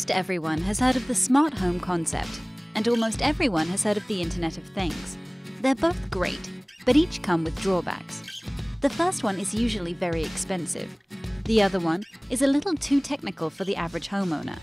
Almost everyone has heard of the smart home concept, and almost everyone has heard of the Internet of Things. They're both great, but each come with drawbacks. The first one is usually very expensive. The other one is a little too technical for the average homeowner.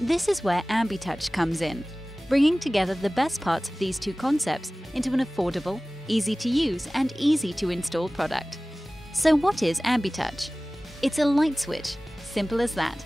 This is where AmbiTouch comes in, bringing together the best parts of these two concepts into an affordable, easy to use, and easy to install product. So, what is AmbiTouch? It's a light switch, simple as that.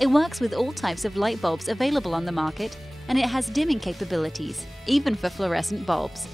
It works with all types of light bulbs available on the market, and it has dimming capabilities, even for fluorescent bulbs.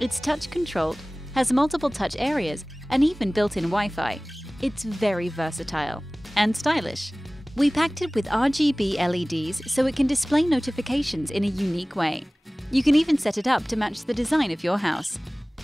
It's touch controlled, has multiple touch areas, and even built in Wi Fi. It's very versatile and stylish. We packed it with RGB LEDs so it can display notifications in a unique way. You can even set it up to match the design of your house.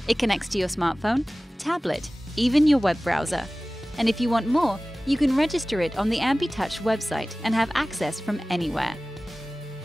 It connects to your smartphone, tablet, even your web browser. And if you want more, you can register it on the AmbiTouch website and have access from anywhere.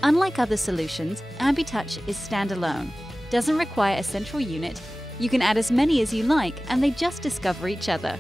Unlike other solutions, AmbiTouch is standalone, doesn't require a central unit, you can add as many as you like and they just discover each other.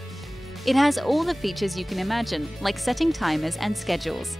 It has all the features you can imagine, like setting timers and schedules.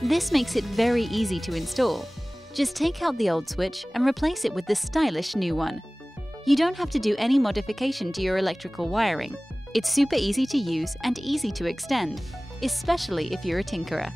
This makes it very easy to install. Just take out the old switch and replace it with the stylish new one. You don't have to do any modification to your electrical wiring. It's super easy to use and easy to extend, especially if you're a tinkerer.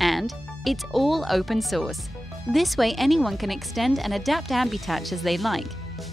And it's all open source. This way anyone can extend and adapt AmbiTouch as they like,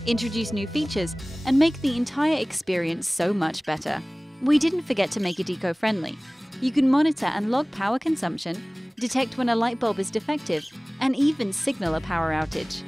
introduce new features, and make the entire experience so much better. We didn't forget to make it eco-friendly. You can monitor and log power consumption, detect when a light bulb is defective, and even signal a power outage.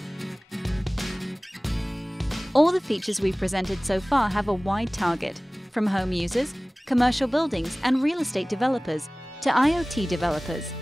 All the features we've presented so far have a wide target, from home users, commercial buildings and real estate developers to IoT developers.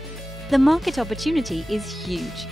The market opportunity is huge.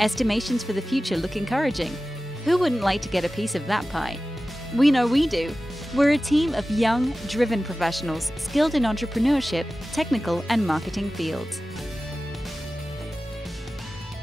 Estimations for the future look encouraging. Who wouldn't like to get a piece of that pie? We know we do. We're a team of young, driven professionals skilled in entrepreneurship, technical, and marketing fields.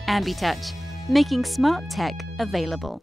AmbiTouch, making smart tech available.